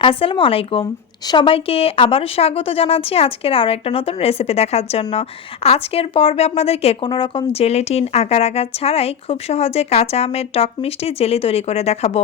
আসসালামু আলাইকুম। সবাইকে আবারও স্বাগত জানাচ্ছি আজকের আরও একটা নতুন রেসিপি দেখার জন্য। আজকের পর্বে আপনাদেরকে কোনো রকম জেলেটিন আকার আগার ছাড়াই খুব সহজে কাঁচা আমের টক মিষ্টি জেলি তৈরি করে দেখাবো।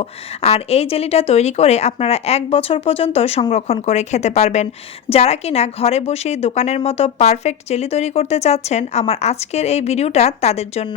আর এই জেলিটা তৈরি করে আপনারা এক বছর পর্যন্ত সংরক্ষণ করে খেতে পারবেন। যারা কিনা ঘরে বসেই দোকানের মতো পারফেক্ট জেলি তৈরি করতে চাচ্ছেন, আমার আজকের এই ভিডিওটা তাদের জন্য।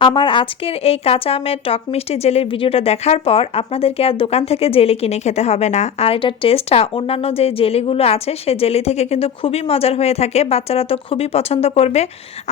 আমার আজকের এই কাঁচা আমের টক মিষ্টি জেলের ভিডিওটা দেখার পর আপনাদেরকে আর দোকান থেকে জেলি কিনে খেতে হবে না। আর এটার টেস্টটা অন্যান্য যে জেলিগুলো আছে, সে জেলি থেকে কিন্তু খুবই মজার হয়ে থাকে। বাচ্চারা তো খুবই পছন্দ করবে।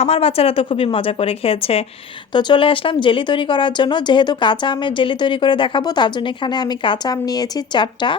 আমার বাচ্চারা তো খুবই মজা করে খেয়েছে। তো চলে আসলাম জেলি তৈরি করার জন্য। যেহেতু কাঁচা আমের জেলি তৈরি করে দেখাবো, তার জন্য এখানে আমি কাঁচা আম নিয়েছি চারটা।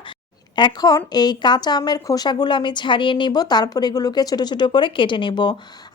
এখন এই কাঁচা আমের খোসাগুলো আমি ছাড়িয়ে নিব, তারপর এগুলোকে ছোটো ছোটো করে কেটে নেব।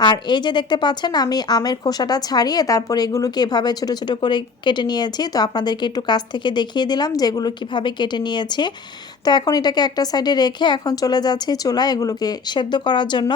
আর এই যে দেখতে পাচ্ছেন, আমি আমের খোসাটা ছাড়িয়ে তারপর এগুলোকে এভাবে ছোট ছোট করে কেটে নিয়েছি। তো আপনাদেরকে একটু কাছ থেকে দেখিয়ে দিলাম যে এগুলো কীভাবে কেটে নিয়েছি। তো এখন এটাকে একটা সাইডে রেখে এখন চলে যাচ্ছি চুলায় এগুলোকে সেদ্ধ করার জন্য।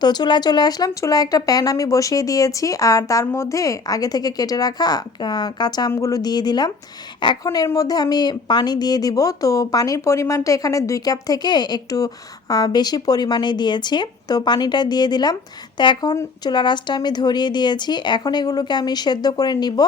তো চুলায় চলে আসলাম। চুলায় একটা প্যান আমি বসিয়ে দিয়েছি আর তার মধ্যে আগে থেকে কেটে রাখা কাঁচা আমগুলো দিয়ে দিলাম। এখন এর মধ্যে আমি পানি দিয়ে দিব। তো পানির পরিমাণটা এখানে দুই কাপ থেকে একটু বেশি পরিমাণে দিয়েছি। তো পানিটা দিয়ে দিলাম। তো এখন চুলা রাসটা আমি ধরিয়ে দিয়েছি। এখন এগুলোকে আমি সেদ্ধ করে নিব।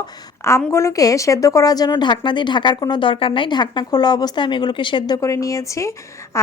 আমগুলোকে সেদ্ধ করার জন্য ঢাকনা দিয়ে ঢাকার কোনো দরকার নাই। ঢাকনা খোলা অবস্থায় আমি এগুলোকে সেদ্ধ করে নিয়েছি।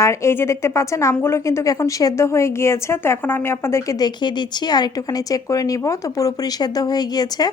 আর এই যে দেখতে পাচ্ছেন, আমগুলো কিন্তু এখন সেদ্ধ হয়ে গিয়েছে। তো এখন আমি আপনাদেরকে দেখিয়ে দিচ্ছি আর একটুখানি চেক করে নিব। তো পুরোপুরি সেদ্ধ হয়ে গিয়েছে।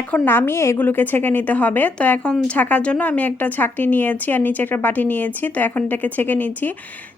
এখন নামিয়ে এগুলোকে ছেঁকে নিতে হবে। তো এখন ছাকার জন্য আমি একটা ছাকনি নিয়েছি আর নিচে একটা বাটি নিয়েছি। তো এখন এটাকে ছেঁকে নিচ্ছি।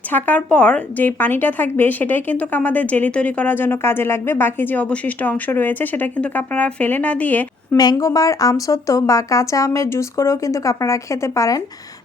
ছাকার পর যে পানিটা থাকবে সেটাই কিন্তু আমাদের জেলি তৈরি করার জন্য কাজে লাগবে। বাকি যে অবশিষ্ট অংশ রয়েছে, সেটা কিন্তু আপনারা ফেলে না দিয়ে ম্যাঙ্গো বার আমসত্ত্ব বা কাঁচা আমের জুস করেও কিন্তু আপনারা খেতে পারেন।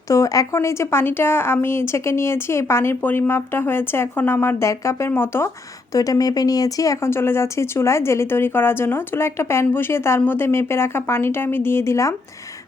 তো এখন এই যে পানিটা আমি ছেঁকে নিয়েছি, এই পানির পরিমাপটা হয়েছে এখন আমার দেড় কাপের মতো। তো এটা মেপে নিয়েছি, এখন চলে যাচ্ছি চুলায় জেলি তৈরি করার জন্য। চুলায় একটা প্যান বসিয়ে তার মধ্যে মেপে রাখা পানিটা আমি দিয়ে দিলাম।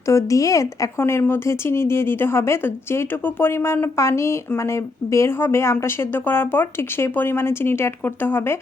তো দিয়ে এখন এর মধ্যে চিনি দিয়ে দিতে হবে। তো যেইটুকু পরিমাণ পানি মানে বের হবে আমটা সেদ্ধ করার পর ঠিক সেই পরিমাণে চিনিটা অ্যাড করতে হবে।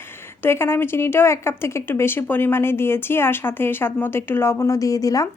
তো এখানে আমি চিনিটাও এক কাপ থেকে একটু বেশি পরিমাণে দিয়েছি আর সাথে স্বাদ মতো একটু লবণও দিয়ে দিলাম।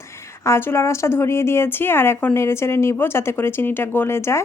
আর চুলা রাসটা ধরিয়ে দিয়েছি আর এখন নেড়ে চেড়ে নিব যাতে করে চিনিটা গলে যায়।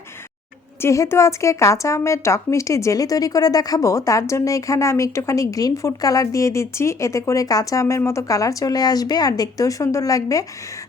যেহেতু আজকে কাঁচা আমের টক মিষ্টি জেলি তৈরি করে দেখাবো, তার জন্য এখানে আমি একটুখানি গ্রিন ফুড কালার দিয়ে দিচ্ছি। এতে করে কাঁচা আমের মতো কালার চলে আসবে আর দেখতেও সুন্দর লাগবে।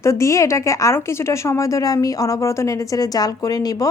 তো দিয়ে এটাকে আরও কিছুটা সময় ধরে আমি অনবরত নেড়েচেড়ে জাল করে নিব।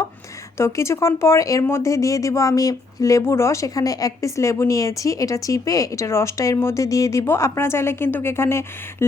তো কিছুক্ষণ পর এর মধ্যে দিয়ে দিব আমি লেবু রস, এখানে এক পিস লেবু নিয়েছি। এটা চিপে, এটা রসটা এর মধ্যে দিয়ে দিব। আপনারা চাইলে কিন্তু এখানে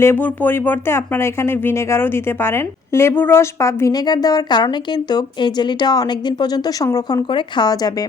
লেবুর পরিবর্তে আপনারা এখানে ভিনেগারও দিতে পারেন। লেবু রস বা ভিনেগার দেওয়ার কারণে কিন্তু এই জেলিটা অনেক দিন পর্যন্ত সংরক্ষণ করে খাওয়া যাবে।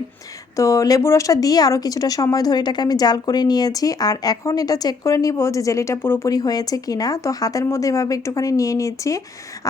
তো লেবু রসটা দিয়ে আরও কিছুটা সময় ধরে এটাকে আমি জাল করে নিয়েছি। আর এখন এটা চেক করে নিব যে জেলিটা পুরোপুরি হয়েছে কি না তো হাতের মধ্যে এভাবে একটুখানি নিয়ে নিয়েছি।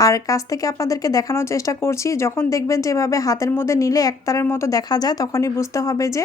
আর কাছ থেকে আপনাদেরকে দেখানোর চেষ্টা করছি, যখন দেখবেন যে এভাবে হাতের মধ্যে নিলে একতারের মতো দেখা যায়, তখনই বুঝতে হবে যে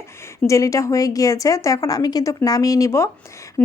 জেলিটা হয়ে গিয়েছে। তো এখন আমি কিন্তু নামিয়ে নিব।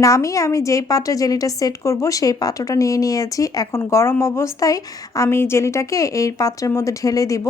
নামিয়ে আমি যেই পাত্রে জেলিটা সেট করব, সেই পাত্রটা নিয়ে নিয়েছি। এখন গরম অবস্থায় আমি জেলিটাকে এই পাত্রের মধ্যে ঢেলে দিব।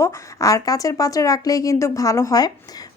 আর কাচের পাত্রে রাখলেই কিন্তু ভালো হয়।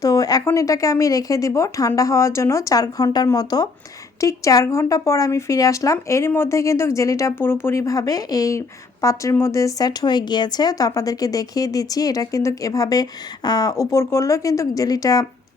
তো এখন এটাকে আমি রেখে দিব ঠান্ডা হওয়ার জন্য চার ঘণ্টার মতো। ঠিক চার ঘণ্টা পর আমি ফিরে আসলাম। এরই মধ্যে কিন্তু জেলিটা পুরোপুরিভাবে এই পাত্রের মধ্যে সেট হয়ে গিয়েছে। তো আপনাদেরকে দেখিয়ে দিচ্ছি, এটা কিন্তু এভাবে উপর করলেও কিন্তু জেলিটা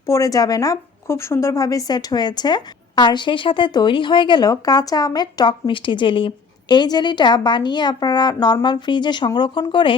পড়ে যাবে না। খুব সুন্দরভাবে সেট হয়েছে। আর সেই সাথে তৈরি হয়ে গেল কাঁচা আমের টক মিষ্টি জেলি। এই জেলিটা বানিয়ে আপনারা নর্মাল ফ্রিজে সংরক্ষণ করে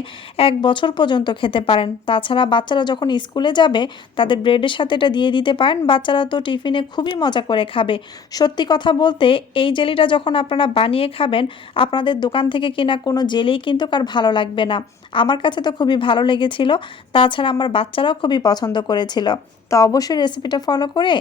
এক বছর পর্যন্ত খেতে পারেন। তাছাড়া বাচ্চারা যখন স্কুলে যাবে, তাদের ব্রেডের সাথে এটা দিয়ে দিতে পারেন। বাচ্চারা তো টিফিনে খুবই মজা করে খাবে। সত্যি কথা বলতে, এই জেলিটা যখন আপনারা বানিয়ে খাবেন, আপনাদের দোকান থেকে কিনা কোনো জেলেই কিন্তু কার ভালো লাগবে না। আমার কাছে তো খুবই ভালো লেগেছিল, তাছাড়া আমার বাচ্চারাও খুবই পছন্দ করেছিল। তো অবশ্যই রেসিপিটা ফলো করে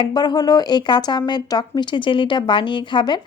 একবার হলো এই কাঁচা আমের টক মিষ্টি জেলিটা বানিয়ে খাবেন।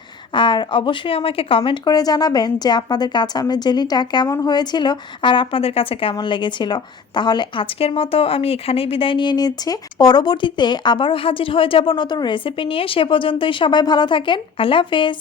আর অবশ্যই আমাকে কমেন্ট করে জানাবেন যে আপনাদের কাঁচা আমের জেলিটা কেমন হয়েছিল আর আপনাদের কাছে কেমন লেগেছিল। তাহলে আজকের মতো আমি এখানেই বিদায় নিয়ে নিচ্ছি। পরবর্তীতে আবারও হাজির হয়ে যাব নতুন রেসিপি নিয়ে। সে পর্যন্তই সবাই ভালো থাকেন। আল্লাহ হাফেজ।